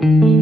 Mm-hmm.